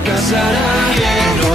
fracasará. Quiero